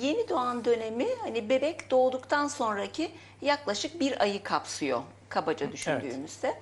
Yeni doğan dönemi hani bebek doğduktan sonraki yaklaşık bir ayı kapsıyor kabaca düşündüğümüzde.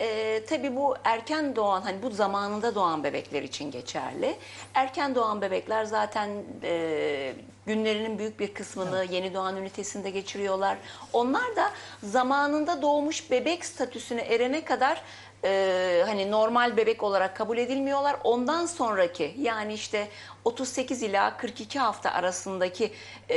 Ee, tabii bu erken doğan hani bu zamanında doğan bebekler için geçerli. Erken doğan bebekler zaten e, günlerinin büyük bir kısmını yeni doğan ünitesinde geçiriyorlar. Onlar da zamanında doğmuş bebek statüsüne erene kadar e, hani normal bebek olarak kabul edilmiyorlar. Ondan sonraki yani işte 38 ila 42 hafta arasındaki e,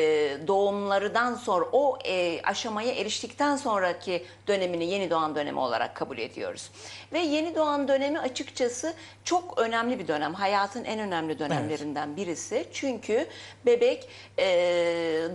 doğumlardan sonra o e, aşamaya eriştikten sonraki dönemini yeni doğan dönemi olarak kabul ediyoruz. Ve yeni doğan dönemi açıkçası çok önemli bir dönem. Hayatın en önemli dönemlerinden birisi. Çünkü bebek e,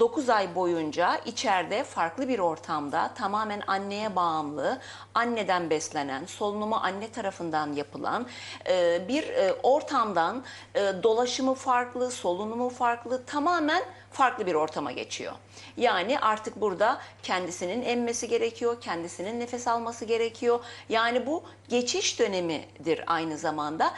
9 ay boyunca içeride farklı bir ortamda tamamen anneye bağımlı, anneden beslenen, solunumu anne tarafından yapılan e, bir e, ortamdan e, dolaşımı farklı, solunumu farklı, tamamen farklı bir ortama geçiyor. Yani artık burada kendisinin emmesi gerekiyor, kendisinin nefes alması gerekiyor. Yani bu geçiş dönemidir aynı zamanda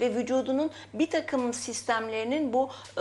ve vücudunun bir takım sistemlerinin bu e,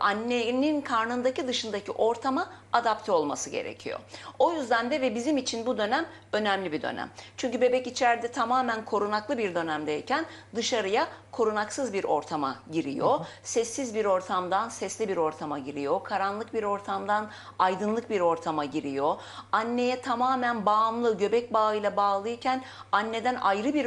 annenin karnındaki dışındaki ortama adapte olması gerekiyor. O yüzden de ve bizim için bu dönem önemli bir dönem. Çünkü bebek içeride tamamen korunaklı bir dönemdeyken dışarıya korunaksız bir ortama giriyor. Sessiz bir ortamdan sesli bir ortama giriyor. Karanlık bir ortamdan aydınlık bir ortama giriyor. Anneye tamamen bağımlı, göbek bağıyla bağlıyken anneden ayrı bir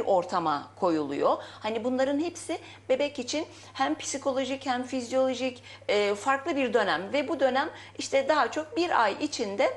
ortama koyuluyor. Hani bunların hepsi bebek için hem psikolojik hem fizyolojik e, farklı bir dönem ve bu dönem işte daha çok bir ay içinde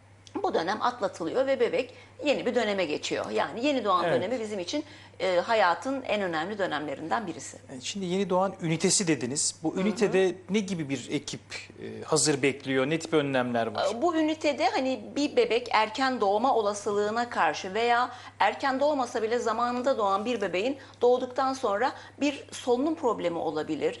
bu dönem atlatılıyor ve bebek yeni bir döneme geçiyor. Yani yeni doğan Evet. dönemi bizim için e, hayatın en önemli dönemlerinden birisi. Evet, Şimdi yeni doğan ünitesi dediniz. Bu ünitede ne gibi bir ekip e, hazır bekliyor? Ne tip önlemler var? Bu ünitede hani bir bebek erken doğma olasılığına karşı veya erken doğmasa bile zamanında doğan bir bebeğin doğduktan sonra bir solunum problemi olabilir.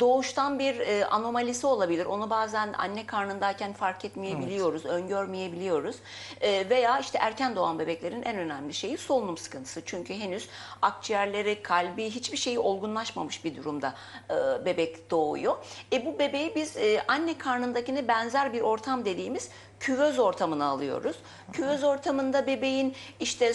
Doğuştan bir e, anomalisi olabilir. Onu bazen anne karnındayken fark etmeyebiliyoruz, öngörmeyebiliyoruz. E, veya işte erken doğan bebeklerin en önemli şeyi solunum sıkıntısı. Çünkü henüz akciğerleri, kalbi hiçbir şeyi olgunlaşmamış bir durumda e, bebek doğuyor. E bu bebeği biz e, anne karnındakine benzer bir ortam dediğimiz küvöz ortamına alıyoruz. Küvöz ortamında bebeğin işte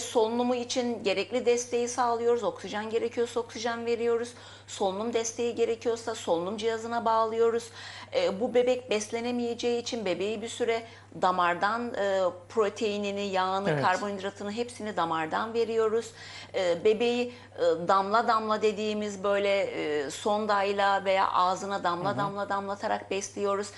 solunumu için gerekli desteği sağlıyoruz. Oksijen gerekiyorsa oksijen veriyoruz. Solunum desteği gerekiyorsa solunum cihazına bağlıyoruz. E, bu bebek beslenemeyeceği için bebeği bir süre damardan e, proteinini, yağını, Evet. karbonhidratını hepsini damardan veriyoruz. E, bebeği e, damla damla dediğimiz böyle e, sondayla veya ağzına damla damla damlatarak besliyoruz.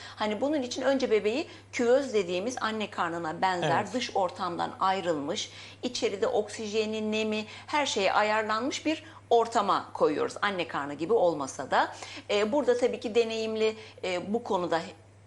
Hani bunun için önce bebeği küvöz dediğimiz anne karnına benzer Evet. dış ortamdan ayrılmış, içeride oksijeni, nemi her şeye ayarlanmış bir ortama koyuyoruz. Anne karnı gibi olmasa da. E, burada tabii ki deneyimli e, bu konuda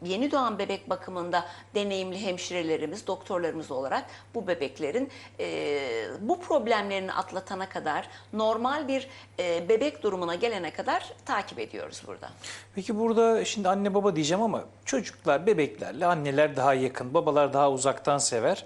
yeni doğan bebek bakımında deneyimli hemşirelerimiz, doktorlarımız olarak bu bebeklerin e, bu problemlerini atlatana kadar normal bir e, bebek durumuna gelene kadar takip ediyoruz burada. Peki burada şimdi anne baba diyeceğim ama çocuklar bebeklerle anneler daha yakın, babalar daha uzaktan sever.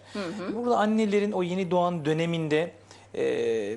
Burada annelerin o yeni doğan döneminde e,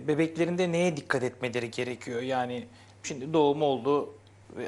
bebeklerinde neye dikkat etmeleri gerekiyor? Yani şimdi doğum oldu,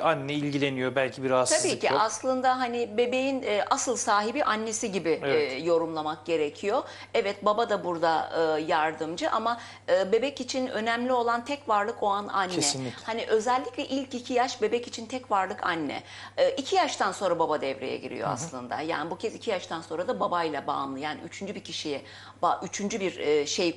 anne ilgileniyor belki bir rahatsızlık Tabii ki yok. aslında hani bebeğin e, asıl sahibi annesi gibi e, Evet. yorumlamak gerekiyor. Evet baba da burada e, yardımcı ama e, bebek için önemli olan tek varlık o an anne. Kesinlikle. Hani özellikle ilk iki yaş bebek için tek varlık anne. E, iki yaştan sonra baba devreye giriyor aslında. Yani bu kez iki yaştan sonra da babayla bağımlı. Yani üçüncü bir kişiye, ba- üçüncü bir e, şey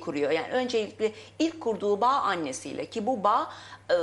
kuruyor. Yani öncelikle ilk kurduğu bağ annesiyle ki bu bağ e,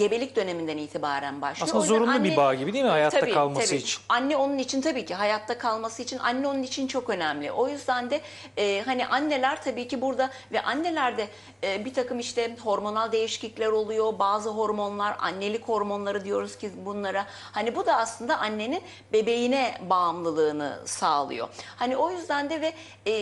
gebelik döneminden itibaren başlıyor. Aslında zorunlu bir bağ gibi değil mi hayatta Tabii, kalması tabii. için? Anne onun için tabii ki hayatta kalması için anne onun için çok önemli. O yüzden de e, hani anneler tabii ki burada ve annelerde e, bir takım işte hormonal değişiklikler oluyor. Bazı hormonlar annelik hormonları diyoruz ki bunlara. Hani bu da aslında annenin bebeğine bağımlılığını sağlıyor. Hani o yüzden de ve e,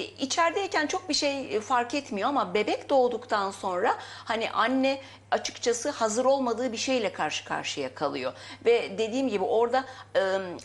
içerideyken çok bir şey e, fark etmiyor ama bebek doğduktan sonra hani anne açıkçası hazır olmadığı bir şeyle karşı karşıya kalıyor. Ve dediğim gibi orada e,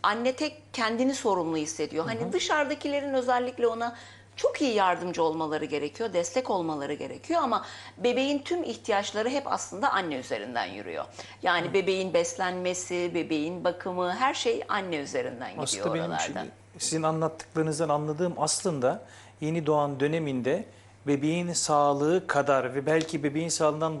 anne tek kendini sorumlu hissediyor. Hani dışarıdakilerin özellikle ona çok iyi yardımcı olmaları gerekiyor, destek olmaları gerekiyor ama bebeğin tüm ihtiyaçları hep aslında anne üzerinden yürüyor. Yani bebeğin beslenmesi, bebeğin bakımı her şey anne üzerinden gidiyor Aslında benim şimdi sizin anlattıklarınızdan anladığım aslında yeni doğan döneminde bebeğin sağlığı kadar ve belki bebeğin sağlığından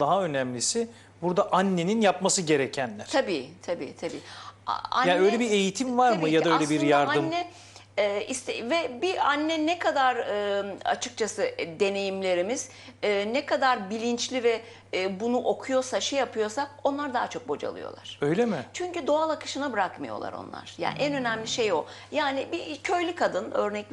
daha önemlisi burada annenin yapması gerekenler. Tabii, tabii, tabii. A- Yani öyle bir eğitim var mı Tabii ya ki. da öyle bir Aslında yardım? Anne, e, iste, ve bir anne ne kadar e, açıkçası e, deneyimlerimiz e, ne kadar bilinçli ve e, bunu okuyorsa şey yapıyorsa onlar daha çok bocalıyorlar. Öyle mi? Çünkü doğal akışına bırakmıyorlar onlar. Yani en önemli şey o. Yani bir köylü kadın örnek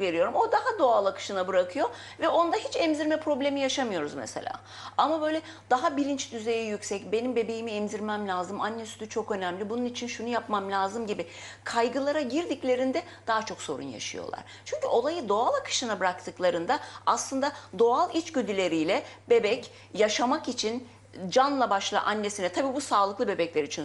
veriyorum. O daha doğal akışına bırakıyor ve onda hiç emzirme problemi yaşamıyoruz mesela. Ama böyle daha bilinç düzeyi yüksek. Benim bebeğimi emzirmem lazım. Anne sütü çok önemli. Bunun için şunu yapmam lazım gibi kaygılara girdiklerinde daha çok sorun yaşıyorlar. Çünkü olayı doğal akışına bıraktıklarında aslında doğal içgüdüleriyle bebek yaşamak için canla başla annesine tabii bu sağlıklı bebekler için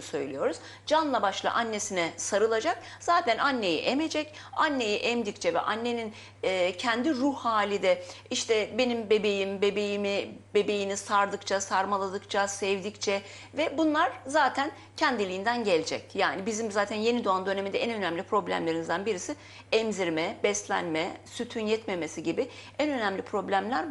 söylüyoruz. Canla başla annesine sarılacak. Zaten anneyi emecek. Anneyi emdikçe ve annenin e, kendi ruh hali de işte benim bebeğim, bebeğimi, bebeğini sardıkça, sarmaladıkça, sevdikçe ve bunlar zaten kendiliğinden gelecek. Yani bizim zaten yeni doğan döneminde en önemli problemlerimizden birisi emzirme, beslenme, sütün yetmemesi gibi en önemli problemler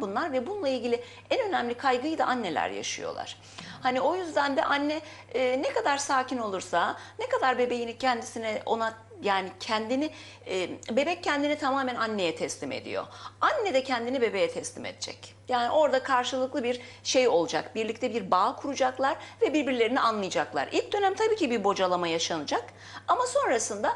bunlar ve bununla ilgili en önemli kaygıyı da anneler yaşıyorlar. Hani o yüzden de anne e, ne kadar sakin olursa, ne kadar bebeğini kendisine ona yani kendini e, bebek kendini tamamen anneye teslim ediyor. Anne de kendini bebeğe teslim edecek. Yani orada karşılıklı bir şey olacak. Birlikte bir bağ kuracaklar ve birbirlerini anlayacaklar. İlk dönem tabii ki bir bocalama yaşanacak ama sonrasında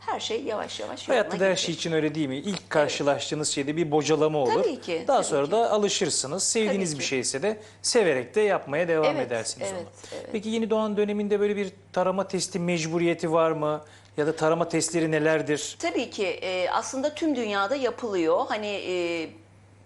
her şey yavaş yavaş yoluna Hayatta da her şey için öyle değil mi? İlk karşılaştığınız şeyde bir bocalama olur. Tabii ki, Daha tabii sonra ki. da alışırsınız. Sevdiğiniz Tabii bir ki. şeyse de severek de yapmaya devam Evet, edersiniz evet, onu. evet. Peki yeni doğan döneminde böyle bir tarama testi mecburiyeti var mı? Ya da tarama testleri nelerdir? Tabii ki e, aslında tüm dünyada yapılıyor. Hani e,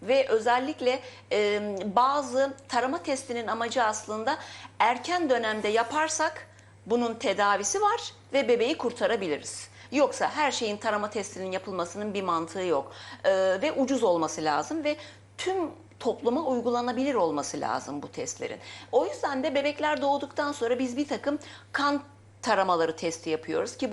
ve özellikle e, bazı tarama testinin amacı aslında erken dönemde yaparsak bunun tedavisi var ve bebeği kurtarabiliriz. Yoksa her şeyin tarama testinin yapılmasının bir mantığı yok. E, ve ucuz olması lazım ve tüm topluma uygulanabilir olması lazım bu testlerin. O yüzden de bebekler doğduktan sonra biz bir takım kan taramaları testi yapıyoruz ki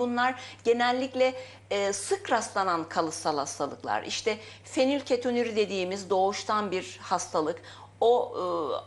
bunlar genellikle e, sık rastlanan kalıtsal hastalıklar. İşte fenilketonuri dediğimiz doğuştan bir hastalık. O e,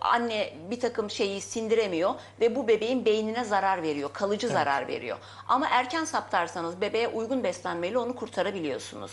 anne bir takım şeyi sindiremiyor ve bu bebeğin beynine zarar veriyor, kalıcı zarar veriyor. Ama erken saptarsanız bebeğe uygun beslenmeyle onu kurtarabiliyorsunuz.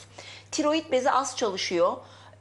Tiroid bezi az çalışıyor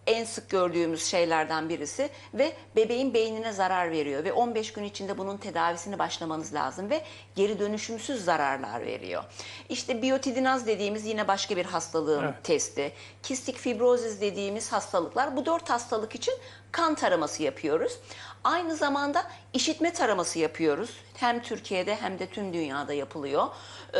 en sık gördüğümüz şeylerden birisi ve bebeğin beynine zarar veriyor ve 15 gün içinde bunun tedavisini başlamanız lazım ve geri dönüşümsüz zararlar veriyor. İşte biyotidinaz dediğimiz yine başka bir hastalığın Evet. testi. Kistik fibrozis dediğimiz hastalıklar. Bu dört hastalık için kan taraması yapıyoruz. Aynı zamanda işitme taraması yapıyoruz. Hem Türkiye'de hem de tüm dünyada yapılıyor. Ee,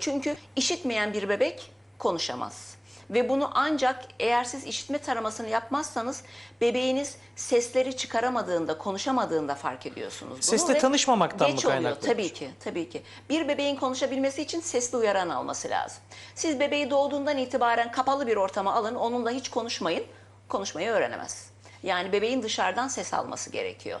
Çünkü işitmeyen bir bebek konuşamaz. Ve bunu ancak eğer siz işitme taramasını yapmazsanız bebeğiniz sesleri çıkaramadığında, konuşamadığında fark ediyorsunuz. bunu Sesle tanışmamaktan mı kaynaklanıyor? Tabii ki, tabii ki. Bir bebeğin konuşabilmesi için sesli uyaran alması lazım. Siz bebeği doğduğundan itibaren kapalı bir ortama alın, onunla hiç konuşmayın, konuşmayı öğrenemez. Yani bebeğin dışarıdan ses alması gerekiyor.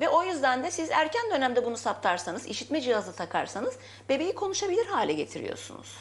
Ve o yüzden de siz erken dönemde bunu saptarsanız, işitme cihazı takarsanız bebeği konuşabilir hale getiriyorsunuz.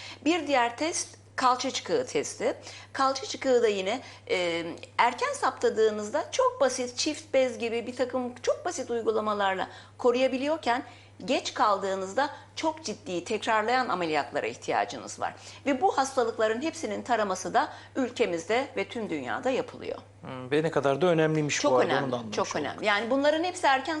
Bir diğer test kalça çıkığı testi. Kalça çıkığı da yine e, erken saptadığınızda çok basit çift bez gibi bir takım çok basit uygulamalarla koruyabiliyorken geç kaldığınızda çok ciddi tekrarlayan ameliyatlara ihtiyacınız var. Ve bu hastalıkların hepsinin taraması da ülkemizde ve tüm dünyada yapılıyor. Hmm, Ve ne kadar da önemliymiş bu Çok arada onu da önemli, çok olduk. önemli. Yani bunların hepsi erken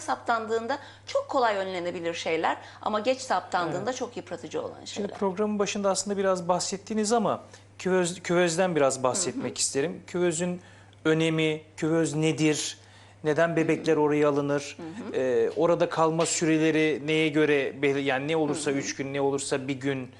saptandığında çok kolay önlenebilir şeyler ama geç saptandığında çok yıpratıcı olan şeyler. Şimdi programın başında aslında biraz bahsettiniz ama küvöz, küvezden biraz bahsetmek isterim. Küvezün önemi, küvöz nedir? Neden bebekler oraya alınır? Ee, orada kalma süreleri neye göre belli? Yani ne olursa üç gün, ne olursa bir gün.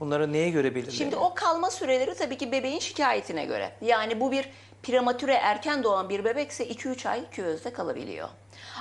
Bunları neye göre belirleniyor? Şimdi o kalma süreleri tabii ki bebeğin şikayetine göre. Yani bu bir prematüre erken doğan bir bebekse 2-3 ay küvezde kalabiliyor.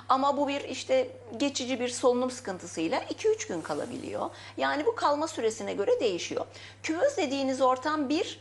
Ama bu bir işte geçici bir solunum sıkıntısıyla 2-3 gün kalabiliyor. Yani bu kalma süresine göre değişiyor. Küvöz dediğiniz ortam bir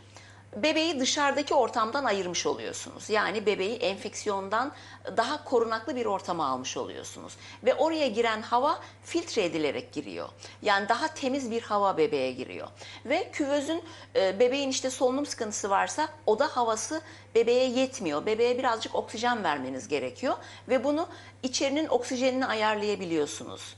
bebeği dışarıdaki ortamdan ayırmış oluyorsunuz. Yani bebeği enfeksiyondan daha korunaklı bir ortama almış oluyorsunuz. Ve oraya giren hava filtre edilerek giriyor. Yani daha temiz bir hava bebeğe giriyor. Ve küvezün e, bebeğin işte solunum sıkıntısı varsa oda havası bebeğe yetmiyor. Bebeğe birazcık oksijen vermeniz gerekiyor. Ve bunu içerinin oksijenini ayarlayabiliyorsunuz.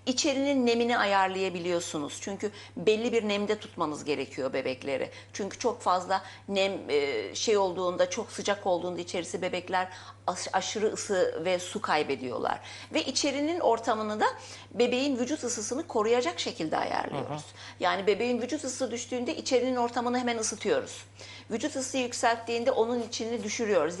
İçerinin nemini ayarlayabiliyorsunuz. Çünkü belli bir nemde tutmanız gerekiyor bebekleri. Çünkü çok fazla nem e, şey olduğunda, çok sıcak olduğunda içerisi bebekler aş- aşırı ısı ve su kaybediyorlar. Ve içerinin ortamını da bebeğin vücut ısısını koruyacak şekilde ayarlıyoruz. Yani bebeğin vücut ısısı düştüğünde içerinin ortamını hemen ısıtıyoruz. Vücut ısı yükselttiğinde onun içini düşürüyoruz.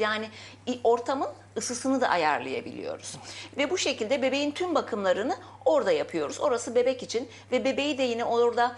Yani ortamın ısısını da ayarlayabiliyoruz. Ve bu şekilde bebeğin tüm bakımlarını orada yapıyoruz. Orası bebek için ve bebeği de yine orada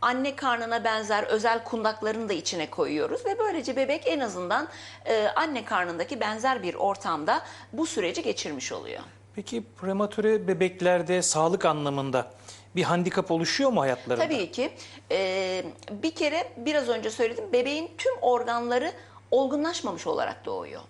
anne karnına benzer özel kundaklarını da içine koyuyoruz ve böylece bebek en azından e, anne karnındaki benzer bir ortamda bu süreci geçirmiş oluyor. Peki prematüre bebeklerde sağlık anlamında bir handikap oluşuyor mu hayatlarında? Tabii ki. Ee, bir kere biraz önce söyledim bebeğin tüm organları olgunlaşmamış olarak doğuyor.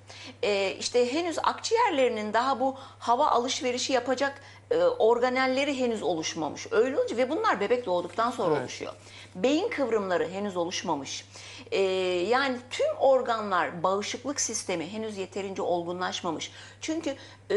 Ee, işte henüz akciğerlerinin daha bu hava alışverişi yapacak e, organelleri henüz oluşmamış. Öyle olunca ve bunlar bebek doğduktan sonra Evet. oluşuyor. Beyin kıvrımları henüz oluşmamış. Ee, yani tüm organlar, bağışıklık sistemi henüz yeterince olgunlaşmamış. Çünkü e,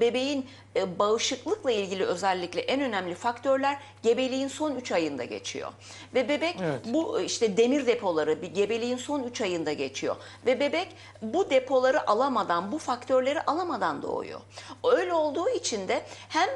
bebeğin e, bağışıklıkla ilgili özellikle en önemli faktörler gebeliğin son 3 ayında geçiyor. Ve bebek Evet. bu işte demir depoları bir gebeliğin son 3 ayında geçiyor. Ve bebek bu depoları alamadan, bu faktörleri alamadan doğuyor. Öyle olduğu için de hem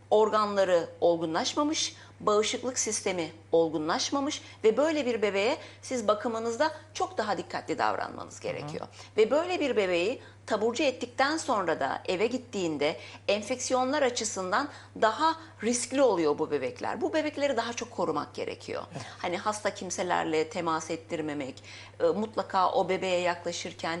organları olgunlaşmamış, bağışıklık sistemi olgunlaşmamış ve böyle bir bebeğe siz bakımınızda çok daha dikkatli davranmanız gerekiyor. Ve böyle bir bebeği taburcu ettikten sonra da eve gittiğinde enfeksiyonlar açısından daha riskli oluyor bu bebekler. Bu bebekleri daha çok korumak gerekiyor. Hani hasta kimselerle temas ettirmemek, e, mutlaka o bebeğe yaklaşırken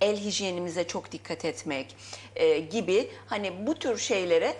el hijyenimize çok dikkat etmek e, gibi hani bu tür şeylere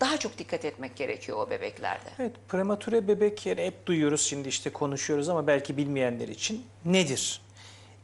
daha çok dikkat etmek gerekiyor o bebeklerde. Evet, prematüre bebek yani hep duyuyoruz şimdi işte konuşuyoruz ama belki bilmeyenler için nedir?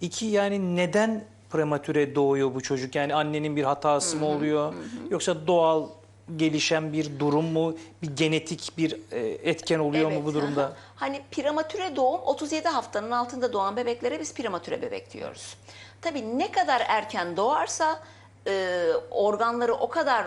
İki yani neden prematüre doğuyor bu çocuk? Yani annenin bir hatası mı oluyor? Yoksa doğal gelişen bir durum mu? Bir genetik bir e, etken oluyor mu Evet, bu durumda? aha. Hani prematüre doğum 37 haftanın altında doğan bebeklere biz prematüre bebek diyoruz. Tabii ne kadar erken doğarsa e, organları o kadar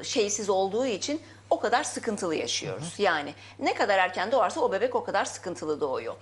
e, şeysiz olduğu için o kadar sıkıntılı yaşıyoruz. Yani ne kadar erken doğarsa o bebek o kadar sıkıntılı doğuyor.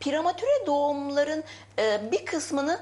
Prematüre doğumların e, bir kısmını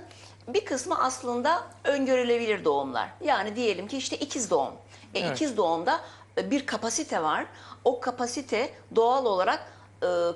bir kısmı aslında öngörülebilir doğumlar. Yani diyelim ki işte ikiz doğum. E, Evet. ikiz doğumda e, bir kapasite var. O kapasite doğal olarak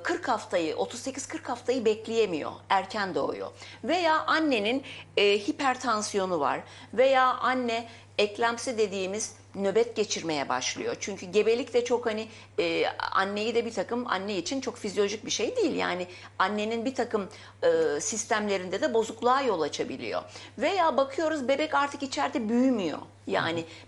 40 haftayı, 38-40 haftayı bekleyemiyor. Erken doğuyor. Veya annenin e, hipertansiyonu var. Veya anne eklemsi dediğimiz nöbet geçirmeye başlıyor. Çünkü gebelik de çok hani e, anneyi de bir takım anne için çok fizyolojik bir şey değil. Yani annenin bir takım e, sistemlerinde de bozukluğa yol açabiliyor. Veya bakıyoruz bebek artık içeride büyümüyor. Yani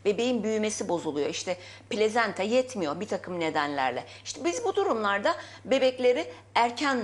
bebeğin büyümesi bozuluyor. İşte plezenta yetmiyor bir takım nedenlerle. İşte biz bu durumlarda bebekleri erken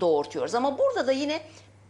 doğurtuyoruz. Ama burada da yine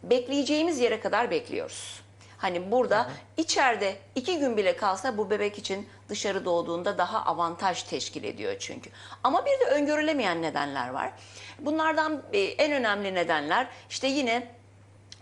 bekleyeceğimiz yere kadar bekliyoruz. Hani burada içeride iki gün bile kalsa bu bebek için dışarı doğduğunda daha avantaj teşkil ediyor çünkü. Ama bir de öngörülemeyen nedenler var. Bunlardan e, en önemli nedenler işte yine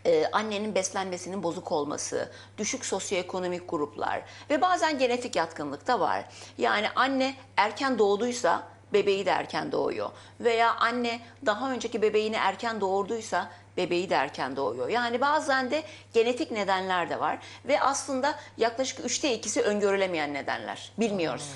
e, annenin beslenmesinin bozuk olması, düşük sosyoekonomik gruplar ve bazen genetik yatkınlık da var. Yani anne erken doğduysa bebeği de erken doğuyor. Veya anne daha önceki bebeğini erken doğurduysa bebeği de erken doğuyor. Yani bazen de genetik nedenler de var ve aslında yaklaşık üçte ikisi öngörülemeyen nedenler. Bilmiyoruz.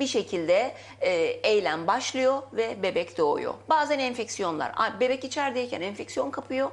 Bir şekilde e, eylem başlıyor ve bebek doğuyor. Bazen enfeksiyonlar. Bebek içerideyken enfeksiyon kapıyor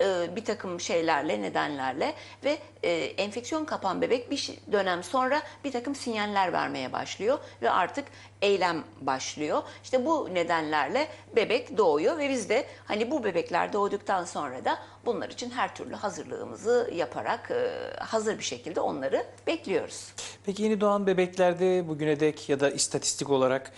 e, bir takım şeylerle, nedenlerle ve e, enfeksiyon kapan bebek bir dönem sonra bir takım sinyaller vermeye başlıyor ve artık eylem başlıyor. İşte bu nedenlerle bebek doğuyor ve biz de hani bu bebekler doğduktan sonra da bunlar için her türlü hazırlığımızı yaparak e, hazır bir şekilde onları bekliyoruz. Peki yeni doğan bebeklerde bugüne dek ya da istatistik olarak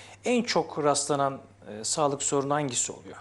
en çok rastlanan e, sağlık sorunu hangisi oluyor?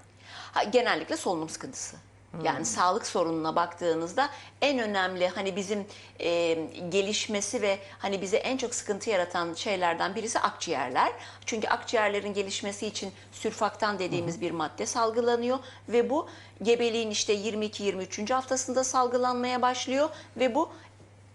Ha, genellikle solunum sıkıntısı. Yani sağlık sorununa baktığınızda en önemli hani bizim e, gelişmesi ve hani bize en çok sıkıntı yaratan şeylerden birisi akciğerler. Çünkü akciğerlerin gelişmesi için sürfaktan dediğimiz bir madde salgılanıyor ve bu gebeliğin işte 22-23. haftasında salgılanmaya başlıyor ve bu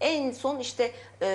en son işte e,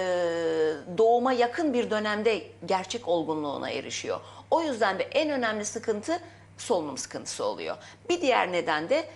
doğuma yakın bir dönemde gerçek olgunluğuna erişiyor. O yüzden de en önemli sıkıntı solunum sıkıntısı oluyor. Bir diğer neden de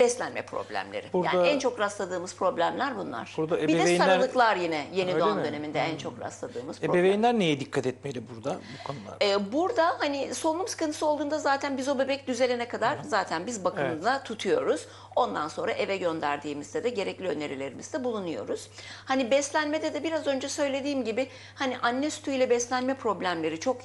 beslenme problemleri. Burada- yani en çok rastladığımız problemler bunlar. Burada bir de ebeveynler- sarılıklar yine yeni Öyle doğan mi? döneminde en çok rastladığımız problem. Ebeveynler neye dikkat etmeli burada bu konularda? Ee, burada hani solunum sıkıntısı olduğunda zaten biz o bebek düzelene kadar zaten biz bakımında tutuyoruz. Ondan sonra eve gönderdiğimizde de gerekli önerilerimizde bulunuyoruz. Hani beslenmede de biraz önce söylediğim gibi hani anne sütüyle beslenme problemleri çok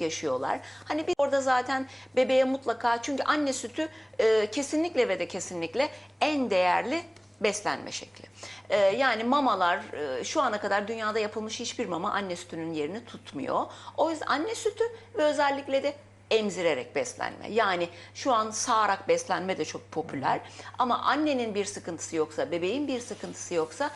yaşıyorlar. Hani bir orada zaten bebeğe mutlaka çünkü anne sütü e, kesinlikle ve de kesinlikle en değerli beslenme şekli. Ee, yani mamalar e, şu ana kadar dünyada yapılmış hiçbir mama anne sütünün yerini tutmuyor. O yüzden anne sütü ve özellikle de emzirerek beslenme. Yani şu an sağarak beslenme de çok popüler. Ama annenin bir sıkıntısı yoksa, bebeğin bir sıkıntısı yoksa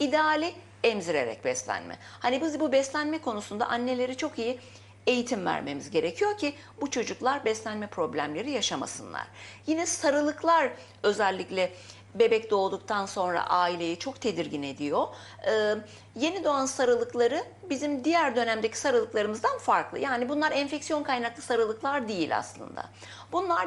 ideali emzirerek beslenme. Hani biz bu beslenme konusunda anneleri çok iyi eğitim vermemiz gerekiyor ki bu çocuklar beslenme problemleri yaşamasınlar. Yine sarılıklar özellikle bebek doğduktan sonra aileyi çok tedirgin ediyor. Ee, yeni doğan sarılıkları bizim diğer dönemdeki sarılıklarımızdan farklı. Yani bunlar enfeksiyon kaynaklı sarılıklar değil aslında. Bunlar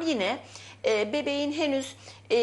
yine e, bebeğin henüz e,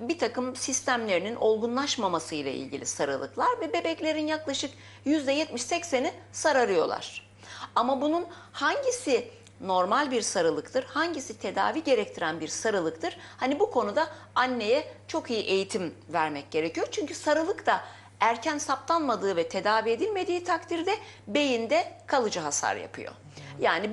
bir takım sistemlerinin olgunlaşmaması ile ilgili sarılıklar ve bebeklerin yaklaşık %70-80'i sararıyorlar. Ama bunun hangisi normal bir sarılıktır, hangisi tedavi gerektiren bir sarılıktır? Hani bu konuda anneye çok iyi eğitim vermek gerekiyor. Çünkü sarılık da erken saptanmadığı ve tedavi edilmediği takdirde beyinde kalıcı hasar yapıyor. Yani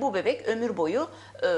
bu bebek ömür boyu e,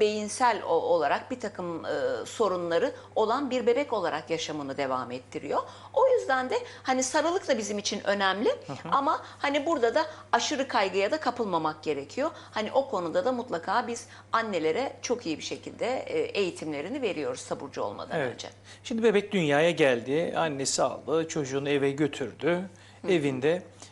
beyinsel o- olarak bir takım e, sorunları olan bir bebek olarak yaşamını devam ettiriyor. O yüzden de hani sarılık da bizim için önemli ama hani burada da aşırı kaygıya da kapılmamak gerekiyor. Hani o konuda da mutlaka biz annelere çok iyi bir şekilde e, eğitimlerini veriyoruz taburcu olmadan Evet. önce. Şimdi bebek dünyaya geldi, annesi aldı, çocuğunu eve götürdü, evinde.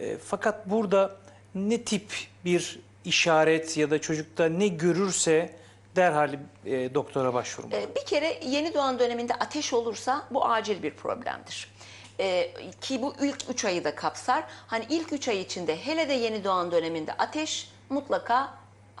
E, fakat burada ne tip bir işaret ya da çocukta ne görürse derhal e, doktora başvurmalı. Ee, Bir kere yeni doğan döneminde ateş olursa bu acil bir problemdir. Ee, ki bu ilk 3 ayı da kapsar. Hani ilk 3 ay içinde hele de yeni doğan döneminde ateş mutlaka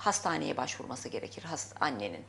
hastaneye başvurması gerekir hast- annenin.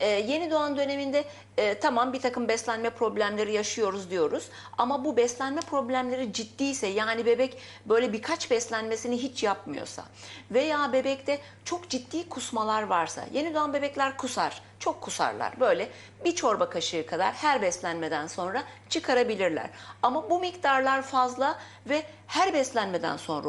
Ee, yeni doğan döneminde e, tamam bir takım beslenme problemleri yaşıyoruz diyoruz ama bu beslenme problemleri ciddiyse yani bebek böyle birkaç beslenmesini hiç yapmıyorsa veya bebekte çok ciddi kusmalar varsa yeni doğan bebekler kusar çok kusarlar böyle bir çorba kaşığı kadar her beslenmeden sonra çıkarabilirler ama bu miktarlar fazla ve her beslenmeden sonra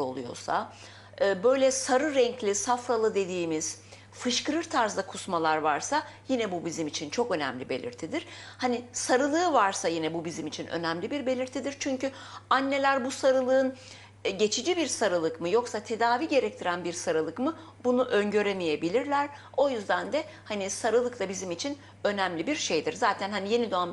oluyorsa böyle sarı renkli safralı dediğimiz fışkırır tarzda kusmalar varsa yine bu bizim için çok önemli belirtidir. Hani sarılığı varsa yine bu bizim için önemli bir belirtidir. Çünkü anneler bu sarılığın e, geçici bir sarılık mı yoksa tedavi gerektiren bir sarılık mı bunu öngöremeyebilirler. O yüzden de hani sarılık da bizim için önemli bir şeydir. Zaten hani yeni doğan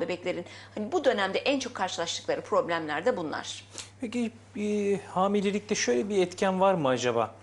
bebeklerin hani bu dönemde en çok karşılaştıkları problemler de bunlar. Peki e, hamilelikte şöyle bir etken var mı acaba?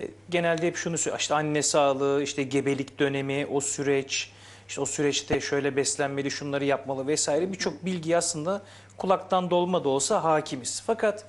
E, genelde hep şunu söylüyor, işte anne sağlığı, işte gebelik dönemi, o süreç, işte o süreçte şöyle beslenmeli, şunları yapmalı vesaire birçok bilgi aslında kulaktan dolma da olsa hakimiz. Fakat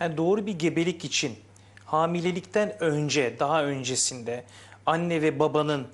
yani doğru bir gebelik için hamilelikten önce, daha öncesinde anne ve babanın,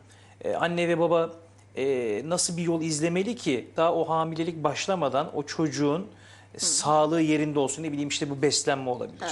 e, anne ve baba e, nasıl bir yol izlemeli ki daha o hamilelik başlamadan o çocuğun sağlığı yerinde olsun. Ne bileyim işte bu beslenme olabilir.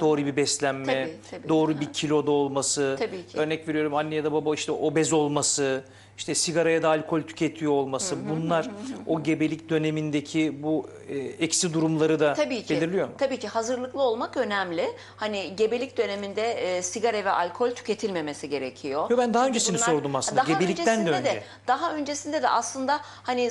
Doğru bir beslenme, Tabii, tabii. doğru bir kiloda olması. Örnek veriyorum anne ya da baba işte obez olması, işte sigaraya da alkol tüketiyor olması. Bunlar o gebelik dönemindeki bu e, eksi durumları da Tabii ki. belirliyor mu? Tabii ki hazırlıklı olmak önemli. Hani gebelik döneminde e, sigara ve alkol tüketilmemesi gerekiyor. Yo, ben daha Çünkü öncesini sordum aslında, Daha gebelikten de önce. daha öncesinde de aslında hani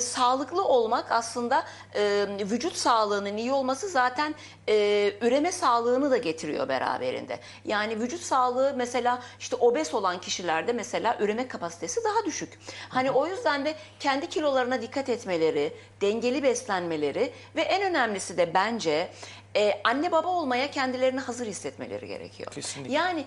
sağlıklı olmak aslında e, vücut sağlığı sağlığının iyi olması zaten e, üreme sağlığını da getiriyor beraberinde. Yani vücut sağlığı mesela işte obez olan kişilerde mesela üreme kapasitesi daha düşük. Hani o yüzden de kendi kilolarına dikkat etmeleri, dengeli beslenmeleri ve en önemlisi de bence e, anne baba olmaya kendilerini hazır hissetmeleri gerekiyor. Kesinlikle. Yani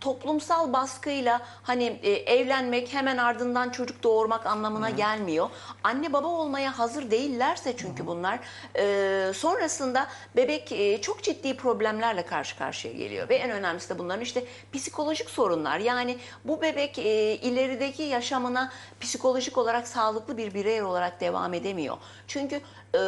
toplumsal baskıyla hani e, evlenmek hemen ardından çocuk doğurmak anlamına gelmiyor. Anne baba olmaya hazır değillerse çünkü bunlar e, sonrasında bebek e, çok ciddi problemlerle karşı karşıya geliyor. Ve en önemlisi de bunların işte psikolojik sorunlar. Yani bu bebek e, ilerideki yaşamına psikolojik olarak sağlıklı bir birey olarak devam edemiyor. Çünkü e,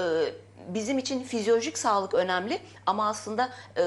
bizim için fizyolojik sağlık önemli ama aslında e,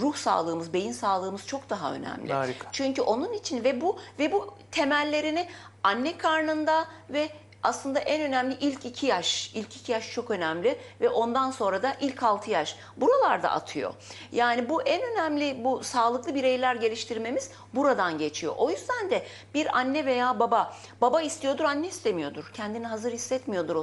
ruh sağlığımız, beyin sağlığımız çok daha önemli. Harika. Çünkü onun için ve bu ve bu temellerini anne karnında ve aslında en önemli ilk iki yaş, ilk iki yaş çok önemli ve ondan sonra da ilk altı yaş buralarda atıyor. Yani bu en önemli bu sağlıklı bireyler geliştirmemiz buradan geçiyor. O yüzden de bir anne veya baba, baba istiyordur anne istemiyordur. Kendini hazır hissetmiyordur o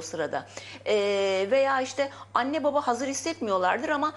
sırada. Ee, veya işte anne baba hazır hissetmiyorlardır ama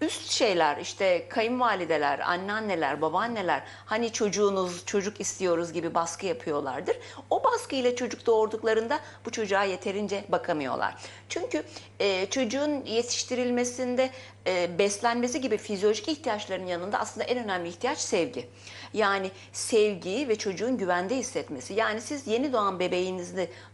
üst şeyler işte kayınvalideler, anneanneler, babaanneler hani çocuğunuz çocuk istiyoruz gibi baskı yapıyorlardır. O baskıyla çocuk doğurduklarında bu çocuğa yeterince bakamıyorlar. Çünkü e, çocuğun yetiştirilmesinde e, beslenmesi gibi fizyolojik ihtiyaçların yanında aslında en önemli ihtiyaç sevgi. Yani sevgi ve çocuğun güvende hissetmesi. Yani siz yeni doğan bebeğinizi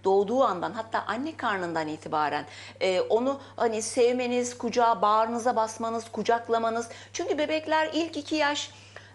doğduğu andan hatta anne karnından itibaren e, onu hani sevmeniz, kucağa bağrınıza basmanız, kucaklamanız. Çünkü bebekler ilk iki yaş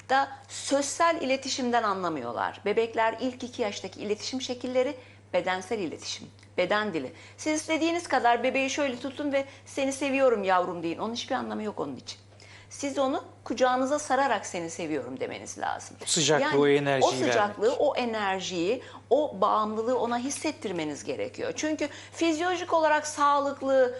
da sözsel iletişimden anlamıyorlar. Bebekler ilk iki yaştaki iletişim şekilleri bedensel iletişim, beden dili. Siz istediğiniz kadar bebeği şöyle tutun ve seni seviyorum yavrum deyin. Onun hiçbir anlamı yok onun için. Siz onu kucağınıza sararak seni seviyorum demeniz lazım. Sıcaklığı, o enerjiyi O sıcaklığı, vermek. o enerjiyi, o bağımlılığı ona hissettirmeniz gerekiyor. Çünkü fizyolojik olarak sağlıklı,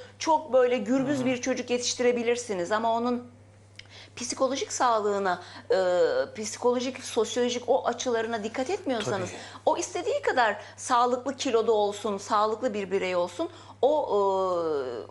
çok böyle gürbüz bir çocuk yetiştirebilirsiniz ama onun psikolojik sağlığına, e, psikolojik, sosyolojik o açılarına dikkat etmiyorsanız, Tabii. o istediği kadar sağlıklı kiloda olsun, sağlıklı bir birey olsun, o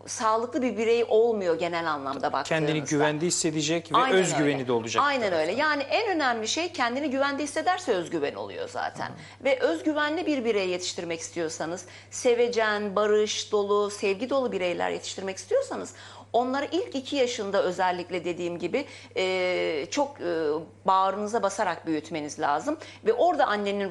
e, sağlıklı bir birey olmuyor genel anlamda baktığınızda. Kendini güvende hissedecek ve Aynen özgüveni öyle. de olacak. Aynen öyle. Yani en önemli şey kendini güvende hissederse özgüven oluyor zaten. Ve özgüvenli bir birey yetiştirmek istiyorsanız, sevecen, barış dolu, sevgi dolu bireyler yetiştirmek istiyorsanız onları ilk iki yaşında özellikle dediğim gibi e, çok e, bağrınıza basarak büyütmeniz lazım. Ve orada annenin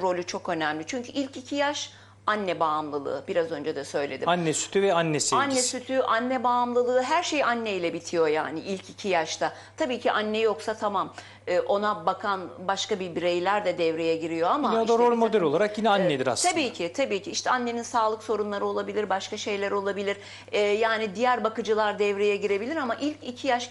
rolü çok önemli. Çünkü ilk iki yaş anne bağımlılığı biraz önce de söyledim. Anne sütü ve anne sevgisi. Anne sütü, anne bağımlılığı her şey anneyle bitiyor yani ilk iki yaşta. Tabii ki anne yoksa tamam e, ona bakan başka bir bireyler de devreye giriyor ama... Yine o da işte rol model olarak yine annedir aslında. Tabii ki, tabii ki. İşte annenin sağlık sorunları olabilir, başka şeyler olabilir. Ee, yani diğer bakıcılar devreye girebilir ama ilk iki yaş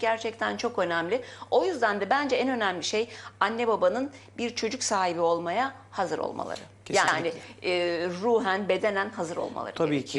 gerçekten çok önemli. O yüzden de bence en önemli şey anne babanın bir çocuk sahibi olmaya hazır olmaları. Kesinlikle. Yani e, ruhen, bedenen hazır olmaları Tabii gerekiyor. ki